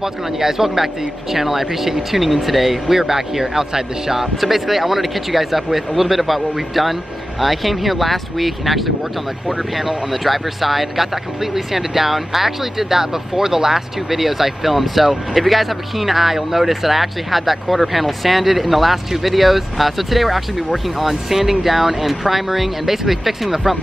What's going on you guys? Welcome back to the YouTube channel. I appreciate you tuning in today. We are back here outside the shop. So basically I wanted to catch you guys up with a little bit about what we've done. Uh, I came here last week and actually worked on the quarter panel on the driver's side. Got that completely sanded down. I actually did that before the last two videos I filmed. So if you guys have a keen eye, you'll notice that I actually had that quarter panel sanded in the last two videos. Uh, so today we're actually be working on sanding down and primering and basically fixing the front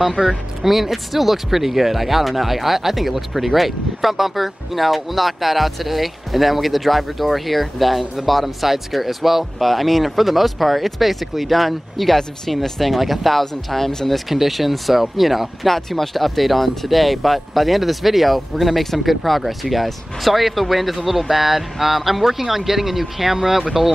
bumper. I mean, it still looks pretty good. Like, I don't know. I, I think it looks pretty great. Front bumper, you know, we'll knock that out today everybody. And then we'll get the driver door here, then the bottom side skirt as well. But I mean, for the most part, it's basically done. You guys have seen this thing like a thousand times in this condition. So, you know, not too much to update on today. But by the end of this video, we're gonna make some good progress, you guys. Sorry if the wind is a little bad. Um, I'm working on getting a new camera with a little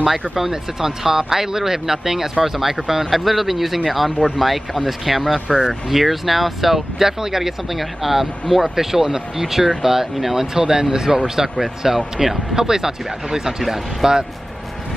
microphone that sits on top. I literally have nothing as far as a microphone. I've literally been using the onboard mic on this camera for years now. So definitely got to get something um, more official in the future. But you know, until then, this is what we're stuck with. So know, hopefully it's not too bad. Hopefully it's not too bad. But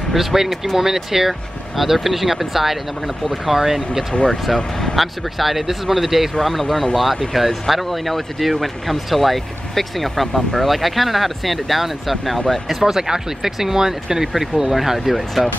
we're just waiting a few more minutes here. Uh, they're finishing up inside and then we're gonna pull the car in and get to work. So I'm super excited. This is one of the days where I'm gonna learn a lot because I don't really know what to do when it comes to like fixing a front bumper. Like I kinda know how to sand it down and stuff now, but as far as like actually fixing one, it's gonna be pretty cool to learn how to do it. So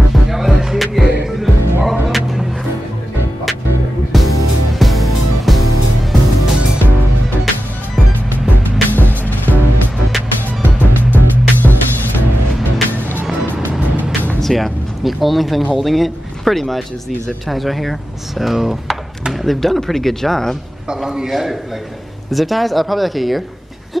So yeah, the only thing holding it pretty much is these zip ties right here. So yeah, they've done a pretty good job. How long you had it? Like The zip ties, uh, probably like a year. some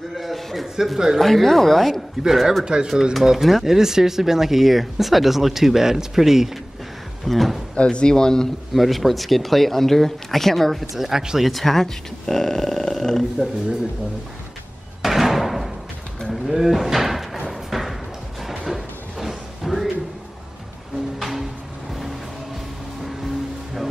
good ass fucking zip ties right I know, man. right? You better advertise for those motherfuckers. No, it has seriously been like a year. This side doesn't look too bad. It's pretty, you know, a Z1 Motorsport skid plate under. I can't remember if it's actually attached. Uh, you've got the rivets on it.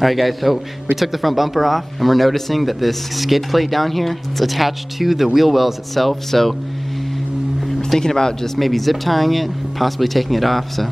All right, guys. So we took the front bumper off, and we're noticing that this skid plate down here, it's attached to the wheel wells itself. So we're thinking about just maybe zip tying it, possibly taking it off. So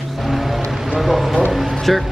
sure.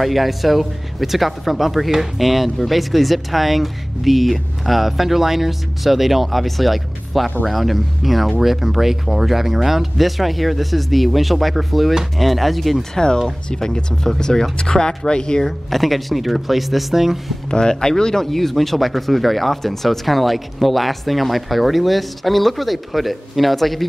Right, you guys, so we took off the front bumper here and we're basically zip tying the uh, fender liners so they don't obviously like flap around and, you know, rip and break while we're driving around. This right here, this is the windshield wiper fluid. And as you can tell, see if I can get some focus, there we go. It's cracked right here. I think I just need to replace this thing, but I really don't use windshield wiper fluid very often. So it's kind of like the last thing on my priority list. I mean, look where they put it. You know, it's like if you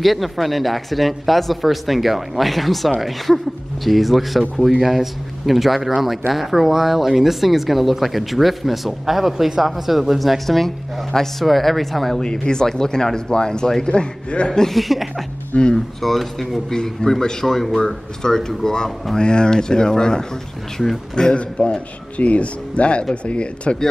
get in a front end accident, that's the first thing going. Like, I'm sorry. Jeez, looks so cool, you guys. I'm gonna drive it around like that for a while. I mean, this thing is gonna look like a drift missile. I have a police officer that lives next to me. I swear, every time I leave, he's like looking out his blinds, like, Yeah. yeah. Mm. So this thing will be pretty much showing where it started to go out. Oh yeah, right See there. the a fragment lot. parts? Yeah. True. This bunch. Jeez, that looks like it took. Yeah,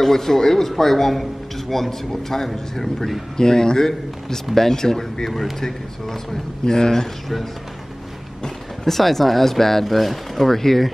well, so it was probably one, just one single time. It just hit him pretty, Yeah. pretty good. Just bent Shit it. wouldn't be able to take it, so that's why. Yeah. Stress. This side's not as bad, but over here,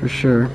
for sure.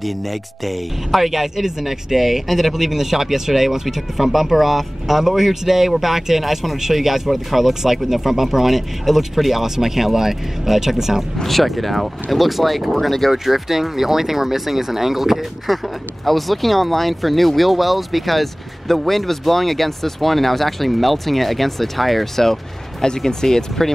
the next day. All right, guys, it is the next day. Ended up leaving the shop yesterday once we took the front bumper off. Um, but we're here today, we're backed in. I just wanted to show you guys what the car looks like with no front bumper on it. It looks pretty awesome, I can't lie. Uh, check this out. Check it out. It looks like we're gonna go drifting. The only thing we're missing is an angle kit. I was looking online for new wheel wells because the wind was blowing against this one and I was actually melting it against the tire. So as you can see, it's pretty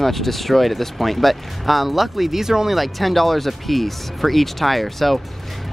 much destroyed at this point. But um, luckily, these are only like $10 a piece for each tire. So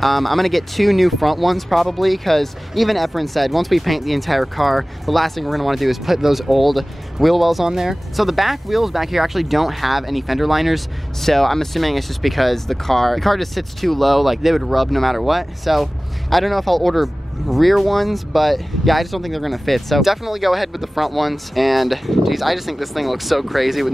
um, I'm gonna get two new front ones probably because even Efren said once we paint the entire car, the last thing we're gonna wanna do is put those old wheel wells on there. So the back wheels back here actually don't have any fender liners. So I'm assuming it's just because the car, the car just sits too low, like they would rub no matter what. So I don't know if I'll order rear ones, but yeah, I just don't think they're gonna fit. So definitely go ahead with the front ones. And geez, I just think this thing looks so crazy with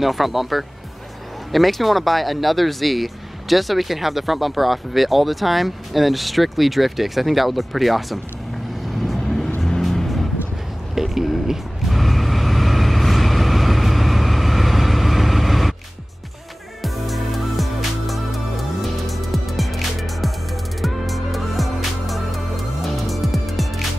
no front bumper. it makes me want to buy another Z just so we can have the front bumper off of it all the time and then just strictly drift it because I think that would look pretty awesome. Hey.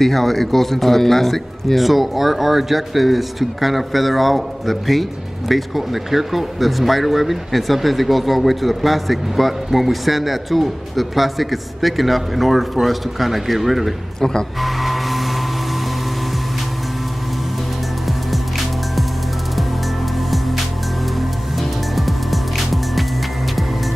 See how it goes into Oh, the yeah. plastic? Yeah. So our, our objective is to kind of feather out the paint, base coat and the clear coat, the Mm-hmm. spider webbing, and sometimes it goes all the way to the plastic. But when we sand that too, the plastic is thick enough in order for us to kind of get rid of it. Okay.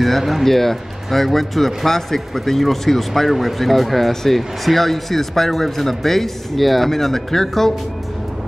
See that now? Yeah. I went to the plastic, but then you don't see those spider webs anymore. Okay, I see. See how you see the spider webs in the base? Yeah. I mean on the clear coat,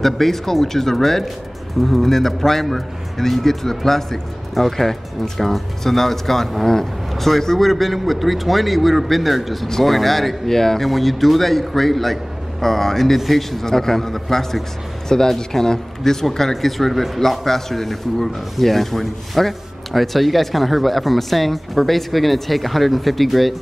the base coat which is the red, Mm-hmm. and then the primer, and then you get to the plastic. Okay, it's gone. So now it's gone. All right. So if we would have been with 320, we would have been there just going going at it, yeah. And when you do that, you create like uh, indentations on, Okay. the, on the plastics. So that just kind of This one kind of gets rid of it a lot faster than if we were uh, Yeah. 320. Okay. All right, so you guys kind of heard what Ephraim was saying. We're basically gonna take 150 grit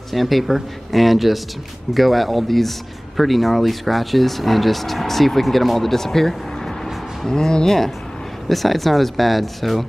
sandpaper and just go at all these pretty gnarly scratches and just see if we can get them all to disappear. And yeah, this side's not as bad, so.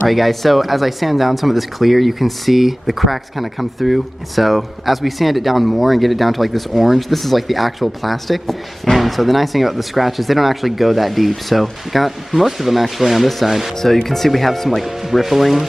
All right guys, so as I sand down some of this clear, you can see the cracks kind of come through. So as we sand it down more and get it down to like this orange, this is like the actual plastic. And so the nice thing about the scratches, they don't actually go that deep. So got most of them actually on this side. So you can see we have some like rippling.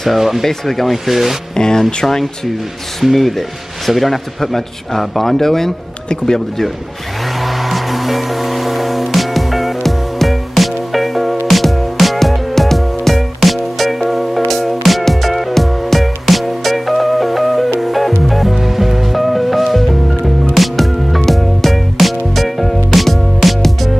So I'm basically going through and trying to smooth it. So we don't have to put much uh, Bondo in. I think we'll be able to do it.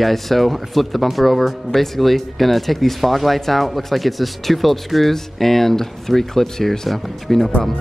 Guys, so I flipped the bumper over. We're basically gonna take these fog lights out. Looks like it's just two Phillips screws and three clips here, so it should be no problem.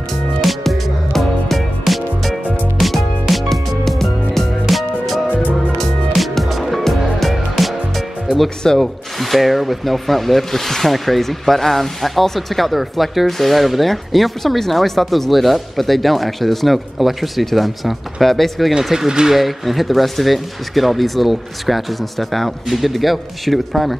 It looks so bare with no front lip, which is kind of crazy. But um, I also took out the reflectors. They're right over there. And, you know, for some reason, I always thought those lit up, but they don't actually. There's no electricity to them. So, but basically gonna take the DA and hit the rest of it. Just get all these little scratches and stuff out. Be good to go. Shoot it with primer.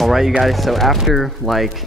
All right, you guys, so after like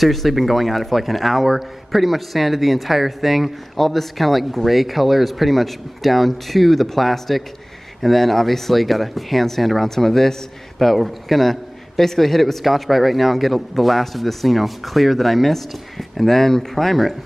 seriously been going at it for like an hour, pretty much sanded the entire thing. All this kind of like gray color is pretty much down to the plastic. And then obviously got a hand sand around some of this, but we're gonna basically hit it with Scotch-Brite right now and get the last of this, you know, clear that I missed, and then primer it.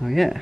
Oh yeah.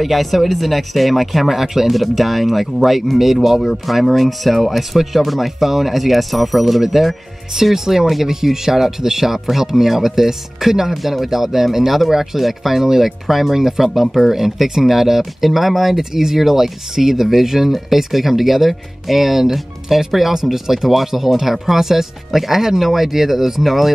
Alright guys, so it is the next day. My camera actually ended up dying like right mid while we were primering, so I switched over to my phone as you guys saw for a little bit there. Seriously, I want to give a huge shout out to the shop for helping me out with this. Could not have done it without them, and now that we're actually like finally like primering the front bumper and fixing that up, in my mind it's easier to like see the vision basically come together, and and it's pretty awesome just like to watch the whole entire process. Like I had no idea that those gnarly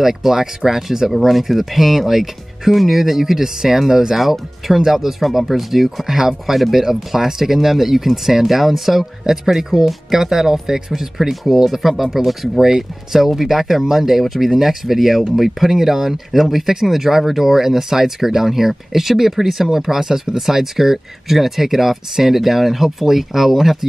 like black scratches that were running through the paint, like who knew that you could just sand those out? Turns out those front bumpers do have quite a bit of plastic in them that you can sand down, so that's pretty cool. Got that all fixed, which is pretty cool. The front bumper looks great. So we'll be back there Monday, which will be the next video. We'll be putting it on, and then we'll be fixing the driver door and the side skirt down here. It should be a pretty similar process with the side skirt. We're gonna take it off, sand it down, and hopefully uh, we won't have to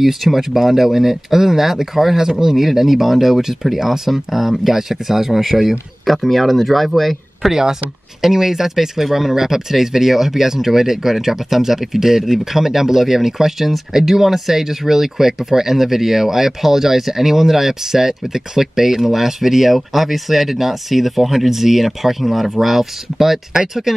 use too much Bondo in it. Other than that, the car hasn't really needed any Bondo, which is pretty awesome. Um, guys, check this out, I just wanna show you. Got the Miata in the driveway, pretty awesome. Anyways, that's basically where I'm going to wrap up today's video. I hope you guys enjoyed it. Go ahead and drop a thumbs up if you did. Leave a comment down below if you have any questions. I do want to say just really quick before I end the video, I apologize to anyone that I upset with the clickbait in the last video. Obviously, I did not see the 400Z in a parking lot of Ralph's, but I took an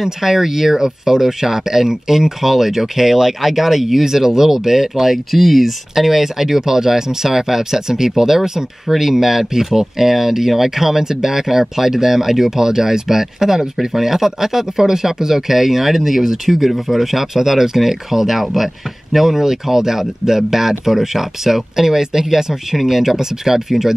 entire year of Photoshop and in college, okay? Like, I gotta use it a little bit. Like, geez. Anyways, I do apologize. I'm sorry if I upset some people. There were some pretty mad people, and, you know, I commented back and I replied to them. I do apologize, but I thought it was pretty funny. I thought I thought the Photoshop was okay. You know, I didn't think it was too good of a Photoshop, so I thought I was gonna get called out, but no one really called out the bad Photoshop. So anyways, thank you guys so much for tuning in. Drop a subscribe if you enjoyed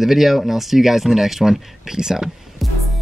the video, and I'll see you guys in the next one. Peace out.